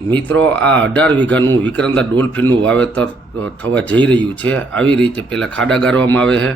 મિત્રો, આ અઢાર વીઘાનું વિક્રંદા ડોલ્ફિનનું વાવેતર થવા જઈ રહ્યું છે. આવી રીતે પહેલાં ખાડા ગાળવામાં આવે છે.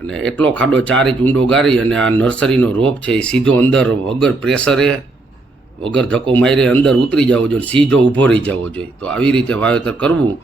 અને એટલો ખાડો ચાર ઇંચ ઊંડો ગારી અને આ નર્સરીનો રોપ છે એ સીધો અંદર વગર પ્રેશરે, વગર ધક્કો મારે અંદર ઉતરી જવો જોઈએ, સીધો ઊભો રહી જવો જોઈએ. તો આવી રીતે વાવેતર કરવું.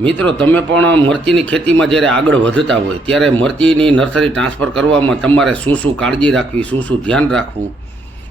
મિત્રો, તમે પણ મરચીની ખેતીમાં જ્યારે આગળ વધતા હોય, ત્યારે મરચીની નર્સરી ટ્રાન્સફર કરવામાં તમારે શું શું કાળજી રાખવી, શું શું ધ્યાન રાખવું,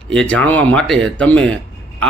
એ જાણવા માટે તમે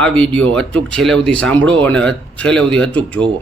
આ વીડિયો અચૂક છેલ્લે સુધી સાંભળો અને છેલ્લે સુધી અચૂક જોવો.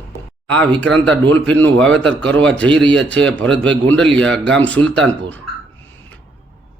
આ વિક્રાંતા ડોલ્ફિનનું વાવેતર કરવા જઈ રહ્યા છે ભરતભાઈ ગોંડલિયા, ગામ સુલતાનપુર.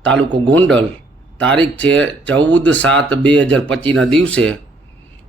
તાલુકો ગોંડલ. તારીખ છે ચૌદ સાત બે હજાર પચીસના દિવસે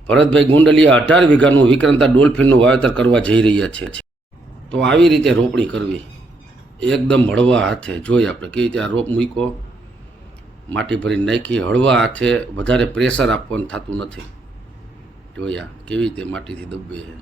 ભરતભાઈ ગોંડલિયા અઢાર વીઘાનું વિક્રાંતા ડોલ્ફિનનું વાવેતર કરવા જઈ રહ્યા છે. તો આવી રીતે રોપણી કરવી. એકદમ હળવા હાથે જોઈએ આપણે. કેવી રીતે આ રોપ મૂક્યો? માટી ભરીને નાખી, હળવા હાથે વધારે પ્રેશર આપવાનું થતું નથી. જોયા, કેવી રીતે માટીથી દબે. છે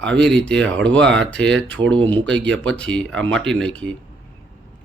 આવી રીતે હળવા હાથે છોડવો મુકાઈ ગયા પછી આ માટી નાખી,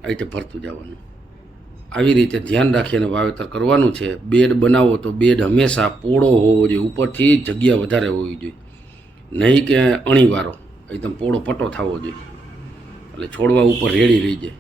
આ રીતે ભરતું જવાનું. આવી રીતે ધ્યાન રાખીને વાવેતર કરવાનું છે. બેડ બનાવો તો બેડ હંમેશા પોળો હોવો જોઈએ, ઉપરથી જગ્યા વધારે હોવી જોઈએ. નહીં કે અણીવાળો એકદમ પોળો પટ્ટો થવો જોઈએ. એટલે છોડવા ઉપર રેડી રહી જાય.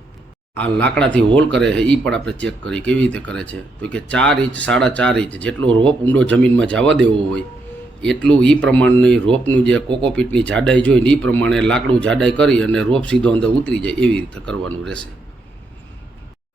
આ લાકડાથી હોલ કરે છે એ પણ આપણે ચેક કરી કેવી રીતે કરે છે. તો કે ચાર ઇંચ, સાડા ચાર ઇંચ જેટલો રોપ ઊંડો જમીનમાં જવા દેવો હોય, એટલું એ પ્રમાણની રોપનું જે કોકોપીટની જાડાઈ જોઈને એ પ્રમાણે લાકડું જાડાઈ કરી અને રોપ સીધો અંદર ઉતરી જાય એવી રીતે કરવાનું રહેશે.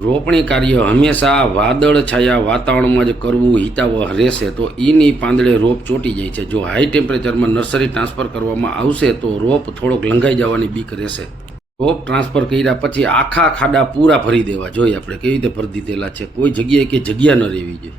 રોપણી કાર્ય હંમેશા વાદળ છાયા વાતાવરણમાં જ કરવું હિતાવહ રહેશે, તો એની પાંદડે રોપ ચોંટી જાય છે. જો હાઈ ટેમ્પરેચરમાં નર્સરી ટ્રાન્સફર કરવામાં આવશે, તો રોપ થોડોક લંઘાઈ જવાની બીક રહેશે. રોપ ટ્રાન્સફર કર્યા પછી આખા ખાડા પૂરા ભરી દેવા. જોઈએ આપણે કેવી રીતે ભરી દીધેલા છે. કોઈ જગ્યાએ કે જગ્યા ન રહેવી જોઈએ.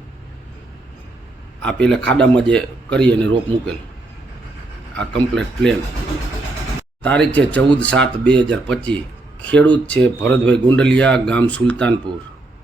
આ પેલા ખાડામાં જે કરી અને રોપ મૂકેલ. આ કમ્પ્લેટ પ્લેન તારીખ છે ચૌદ સાત બે હજાર પચીસ. ખેડૂત છે ભરતભાઈ ગુંડલિયા, ગામ સુલતાનપુર.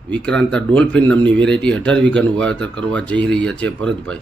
વિક્રાંતા ડોલ્ફિન નામની વેરાયટી અઢાર વીઘાનું વાવેતર કરવા જઈ રહ્યા છે ભરતભાઈ.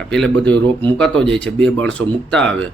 આ પેલે બધો રોપ મુકાતો જાય છે. બે માણસો મૂકતા આવે.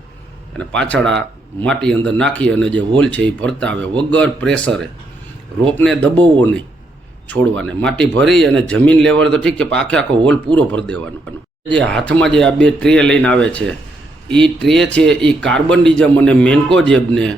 અને પાછળ આ માટી અંદર નાખી અને જે હોલ છે એ ભરતા આવે. વગર પ્રેશરે રોપને દબાવવો નહીં. છોડવાને. માટી ભરી અને જમીન લેવલ તો ઠીક છે, પણ આખે આખો હોલ પૂરો ભરી દેવાનો. જે હાથમાં જે આ બે ટ્રે લઈને આવે છે એ ટ્રે છે એ કાર્બન ડિઝમ અને મેન્કોજેબને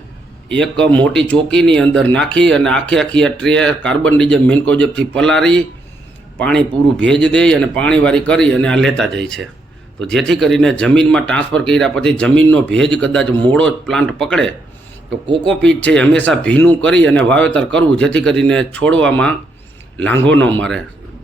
એક મોટી ચોકીની અંદર નાખી અને આખી આખી આ ટ્રે કાર્બન ડિઝમ મેન્કોજેબથી પલારી પાણી પૂરું ભેજ દે અને પાણીવાળી કરી અને આ લેતા જાય છે. તો જેથી કરીને જમીનમાં ટ્રાન્સફર કર્યા પછી જમીનનો ભેજ કદાચ મોડો પ્લાન્ટ પકડે, તો કોકોપીટ છે હંમેશા ભીનું કરી અને વાવેતર કરવું, જેથી કરીને છોડવામાં લાંઘો ન મારે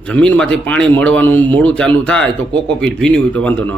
જમીનમાંથી પાણી મળવાનું, મોડું ચાલુ થાય તો કોકોપીટ ભીની હોય તો વાંધો ન.